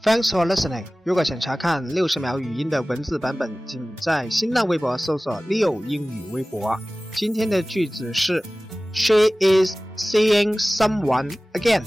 Thanks for listening。如果想查看六十秒语音的文字版本，请在新浪微博搜索 “Leo 英语微博”。今天的句子是：She is seeing someone again.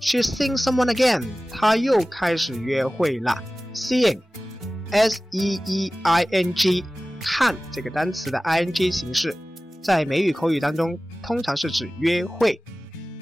She's seeing someone again. 她又开始约会了。Seeing，S E E I N G，看这个单词的 I N G 形式，在美语口语当中通常是指约会，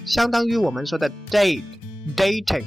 相当于我们说的 date，dating。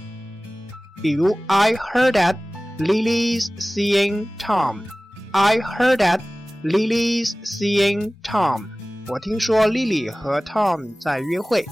比如，I heard that Lily's seeing Tom. I heard that Lily's seeing Tom. 我听说 Lily 和 Tom 在约会。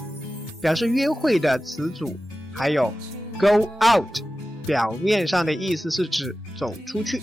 表示约会的词组还有 go out，表面上的意思是指走出去，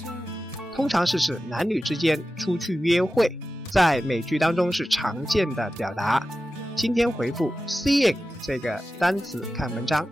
通常是指男女之间出去约会，在美剧当中是常见的表达。今天回复 seeing 这个单词看文章。